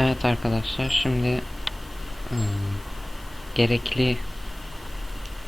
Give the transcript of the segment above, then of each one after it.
Evet arkadaşlar şimdi ım, gerekli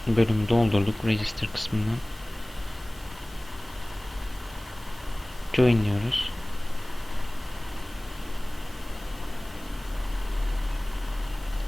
bölümü doldurduk register kısmından. Join diyoruz.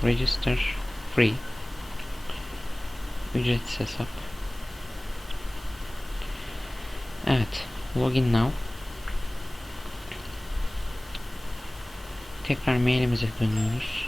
Register free. Ücretsiz hesap. Evet. Login now. Tekrar mailimize dönüyoruz.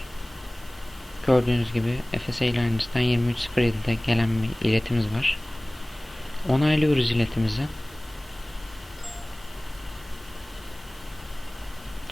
Gördüğünüz gibi FS Airlines'tan 23.07'de gelen bir iletimiz var. Onaylıyoruz iletimizi.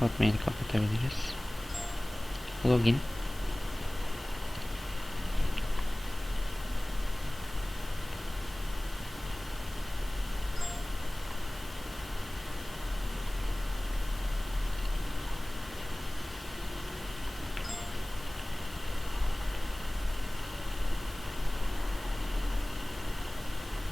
Hotmail'i kapatabiliriz. Login.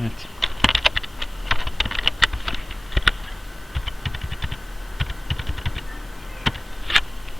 Evet.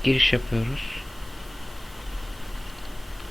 Giriş yapıyoruz.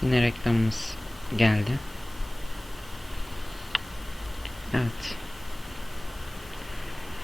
Yine reklamımız geldi. Evet.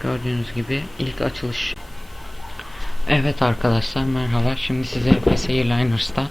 Gördüğünüz gibi ilk açılış. Evet arkadaşlar merhaba. Şimdi size FS Airliners'ta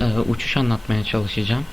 e, uçuş anlatmaya çalışacağım.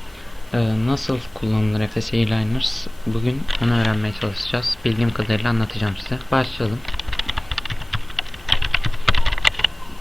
Ee, nasıl kullanılır FS Airliners bugün onu öğrenmeye çalışacağız. Bildiğim kadarıyla anlatacağım size. Başlayalım.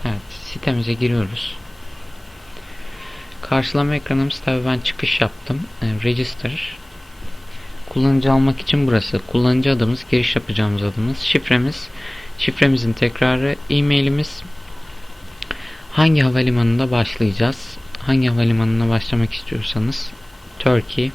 Evet sitemize giriyoruz. Karşılama ekranımız tabi ben çıkış yaptım. Ee, register. Kullanıcı almak için burası. Kullanıcı adımız, giriş yapacağımız adımız, şifremiz, şifremizin tekrarı, e-mailimiz, hangi havalimanında başlayacağız, hangi havalimanına başlamak istiyorsanız Turkey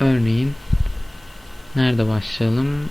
örneğin nerede başlayalım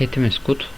Etimeskut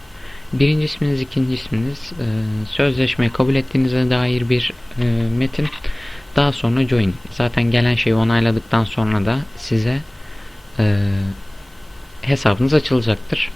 birinci isminiz ikinci isminiz e, sözleşmeyi kabul ettiğinize dair bir e, metin daha sonra join zaten gelen şeyi onayladıktan sonra da size e, hesabınız açılacaktır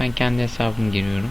ben kendi hesabımı giriyorum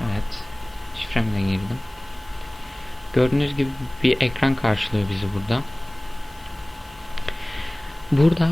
Evet. Şifremle girdim. Gördüğünüz gibi bir ekran karşılıyor bizi burada. Burada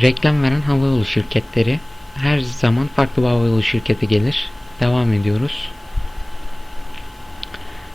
reklam veren havayolu şirketleri her zaman farklı bir havayolu şirketi gelir. Devam ediyoruz.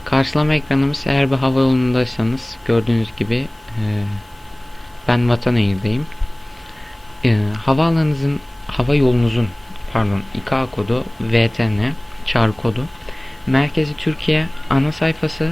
Karşılama ekranımız eğer bir havayolundaysanız gördüğünüz gibi e, ben Vatan Air'deyim. E, havaalanınızın hava yolunuzun pardon İK kodu VTN çağrı kodu. Merkezi Türkiye ana sayfası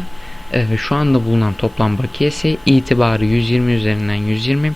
e, şu anda bulunan toplam bakiyesi itibarı 120 üzerinden 120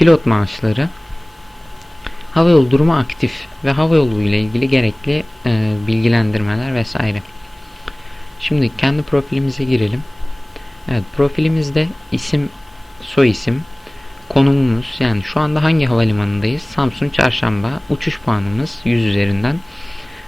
pilot maaşları havayolu durumu aktif ve havayolu ile ilgili gerekli e, bilgilendirmeler vesaire. Şimdi kendi profilimize girelim. Evet profilimizde isim soy isim konumumuz yani şu anda hangi havalimanındayız? Samsun Çarşamba uçuş puanımız 100 üzerinden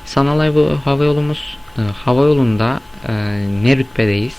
Sanal hava, hava yolumuz e, hava yolunda e, ne rütbedeyiz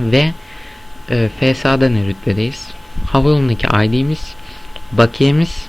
ve e, FSA'da ne rütbedeyiz. Hava yolundaki ID'miz, bakiyemiz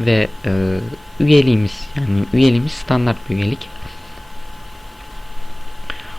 ve e, üyeliğimiz yani üyeliğimiz standart bir üyelik.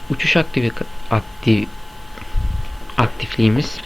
Uçuş aktif aktif aktifliğimiz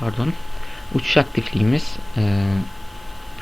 pardon uçuş aktifliğimiz e,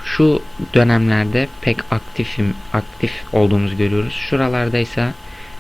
şu dönemlerde pek aktifim aktif olduğumuzu görüyoruz. Şuralarda ise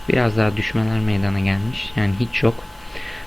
biraz daha düşmeler meydana gelmiş. Yani hiç yok.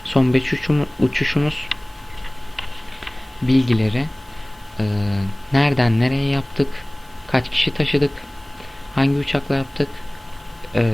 Son 5 uçumu, uçuşumuz bilgileri e, nereden nereye yaptık, kaç kişi taşıdık, hangi uçakla yaptık, e,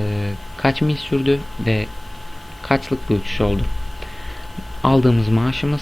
kaç mil sürdü ve kaçlık bir uçuş oldu. Aldığımız maaşımız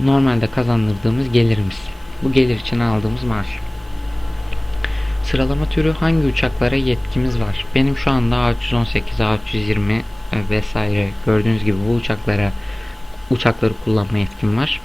normalde kazandırdığımız gelirimiz. Bu gelir için aldığımız maaş. Sıralama türü hangi uçaklara yetkimiz var? Benim şu anda A318, A320 e, vesaire gördüğünüz gibi bu uçaklara uçakları kullanma yetkim var.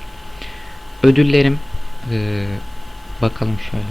Ödüllerim ee, bakalım şöyle.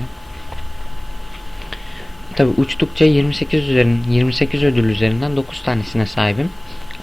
Tabi uçtukça 28 üzerin 28 ödül üzerinden 9 tanesine sahibim.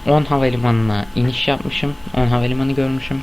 10 havalimanına iniş yapmışım. 10 havalimanı görmüşüm.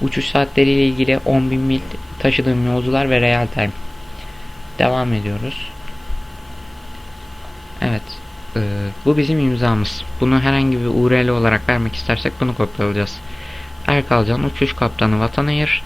Uçuş saatleriyle ilgili 10.000 mil taşıdığım yolcular ve real time. Devam ediyoruz. Evet. e, bu bizim imzamız. Bunu herhangi bir URL olarak vermek istersek bunu kopyalayacağız. Erkalcan Uçuş Kaptanı Vatan Air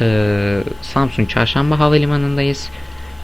e, Samsun Çarşamba Havalimanı'ndayız.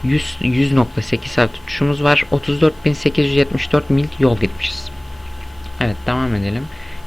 100 100.8 saat uçuşumuz var. 34.874 mil yol gitmişiz. Evet devam edelim.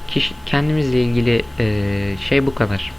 Kişi, kendimizle ilgili e, şey bu kadar.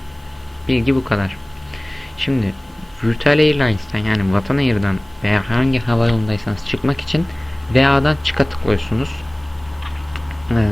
Bilgi bu kadar. Şimdi Virtual Airlines'ten yani Vatan Air'dan veya hangi hava yolundaysanız çıkmak için VA'dan çıka tıklıyorsunuz. Ee,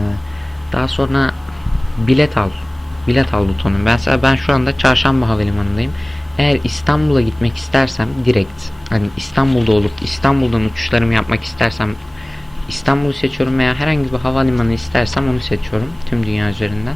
daha sonra bilet al. Bilet al butonu. Mesela ben şu anda Çarşamba Havalimanı'ndayım. Eğer İstanbul'a gitmek istersem direkt hani İstanbul'da olup İstanbul'dan uçuşlarımı yapmak istersem İstanbul'u seçiyorum veya herhangi bir havalimanı istersem onu seçiyorum tüm dünya üzerinden.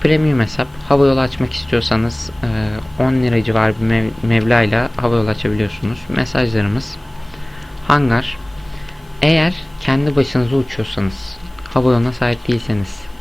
Premium hesap hava yolu açmak istiyorsanız e, 10 lira civarı bir mev- meblağıyla hava yolu açabiliyorsunuz. Mesajlarımız hangar eğer kendi başınıza uçuyorsanız hava yoluna sahip değilseniz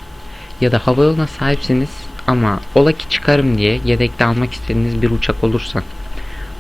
ya da hava yoluna sahipsiniz ama ola ki çıkarım diye yedekte almak istediğiniz bir uçak olursa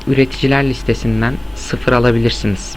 üreticiler listesinden sıfır alabilirsiniz.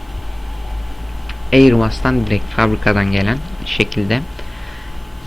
Airbus'tan direkt fabrikadan gelen şekilde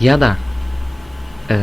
ya da eee,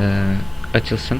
açılsın